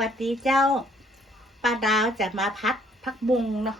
วัสดีเจ้าป้าดาวจะมาพัดผักบุ้งเนาะ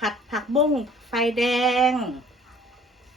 ผัดผักบุ้งไฟแดง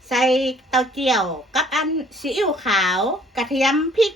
ใส่เต้าเจี้ยว กับอันซีอิ๊วขาวกระเทียมพริก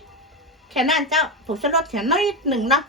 แค่นั้นเจ้าผงชูรสแค่น้อยหนึ่งเนาะ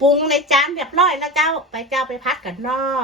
ปรุงในจานเรียบร้อยแล้วเจ้าไปเจ้าไปพัดกันเนาะ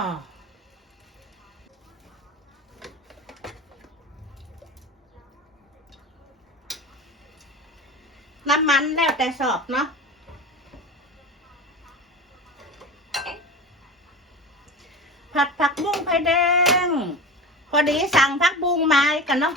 น้ำมันแล้วแต่สอบเนาะ ผัดผักบุ้งไผ่แดง พอดีสั่งผักบุ้งมากันเนาะ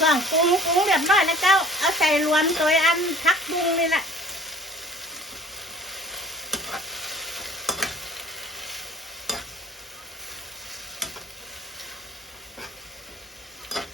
เครื่องปรุงปรุงเรียบร้อยแล้วเจ้า เอาใส่รวมตัวอันผักบุ้งนี่แหละ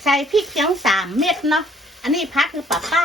ใส่พริกเพียงสามเม็ดเนาะ อันนี้พัดคือป้าป้า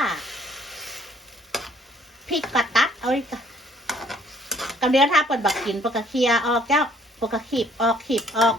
พริกกระตัดเอาอีกอะกับเดี๋ยวถ้าเปิดบักกินปกกะเคียร์ออกเจ้าปกกะขีบออกขีบออก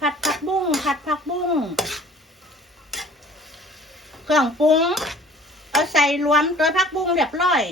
ผัดผักบุ้ง ผัดผักบุ้งเครื่องปรุง เอาใส่รวมตัวผักบุ้งเรียบร้อย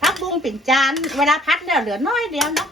ผักบุ้งเป็นจาน เวลาพัดแล้วเหลือน้อยเดียวเนาะ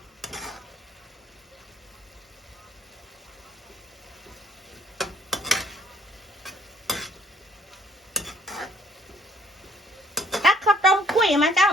ตักข้าวต้มกุ้ยมาเจ้า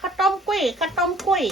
ข้าวต้มกุ้ย ข้าวต้มกุ้ย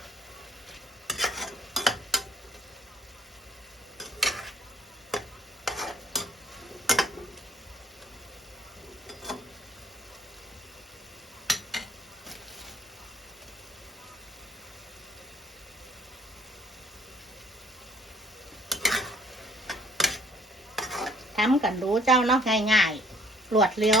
ทำกันรู้เจ้าเนาะง่ายๆรวดเร็ว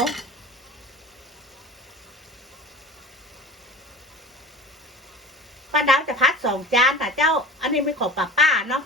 ป้าดาวจะพัดสองจานแต่เจ้า อันนี้ไม่ของป้าป้าเนาะ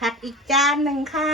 ผัดอีกจานหนึ่งค่ะ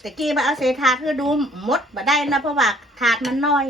แต่กี้มาเอาเศษถาดเพื่อดูมดมาได้นะเพราะว่าถาดมันน้อย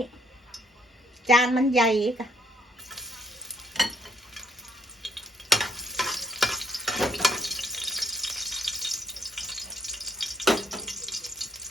จานมันใหญ่กะ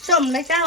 ส้มเลยเจ้า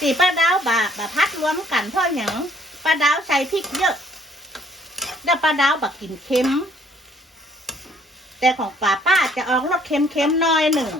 สีป้าดาวบาบาพัดรวมกันเพราอย่างป้าดาวใส่พริกเยอะ แล้วปลาดาวบักกินเค็ม แต่ของป้าป้าจะออกรสเค็มๆหน้อยหนึ่ง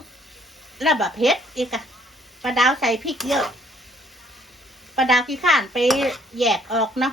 แล้วแบบเผ็ดอีกอะปลาดาวใส่พริกเยอะปลาดาวขี้ข้านไปแยกออกเนาะ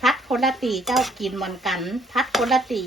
พัดคนละตีเจ้ากินเหมือนกัน พัดคนละตี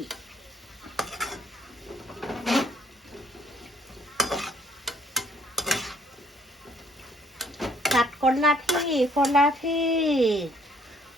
คนละที่คนละที่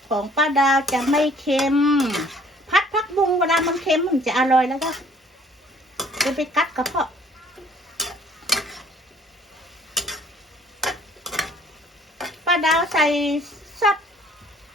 ของป้าดาวจะไม่เค็ม พัดพักบุงเวลามันเค็มมันจะอร่อยแล้วก็จะไปกัดกระเพาะป้าดาวใส่ซับ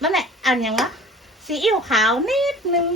นั่นแหละอันอย่างวะซีอิ๊วขาวนิดนึง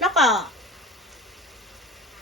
แล้วก็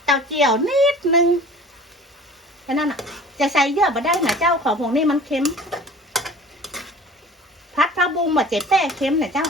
เต้าเจี้ยวนิดนึง แค่นั้นอะ จะใส่เยอะมาได้นะเจ้าของผงนี่มันเค็ม พัดพระบุงมาเจ็บแป้เค็มนะเจ้า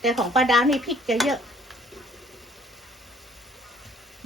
แต่ของป้าดาวนี่พริกจะเยอะ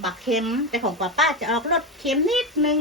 บักเค็ม แต่ของป้าป้าจะออกรสเค็มนิดนึง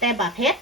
แต่บักเผ็ด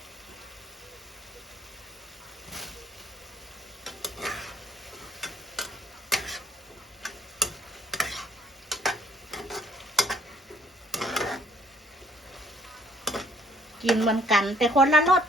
กินเหมือนกัน แต่คนละรส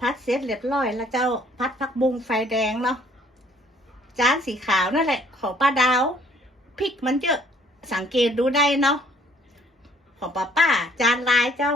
พัดเสร็จเรียบร้อยแล้วเจ้าพัดผักบุ้งไฟแดงเนาะจานสีขาวนั่นแหละ ของป้าดาวพริกมันเยอะสังเกตดูได้เนาะของป้าป้าจานลายเจ้า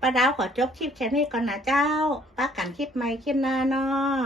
ป้าดาวขอจบคลิปแค่นี้ก่อนนะเจ้า ป้ากันคลิปใหม่คลิปหน้าเนาะ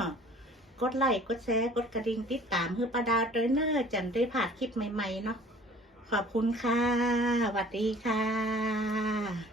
กดไลค์กดแชร์กดกระดิ่งติดตามเพื่อป้าดาวเตยเนอร์จันได้ผ่านคลิปใหม่ๆเนาะขอบคุณค่ะสวัสดีค่ะ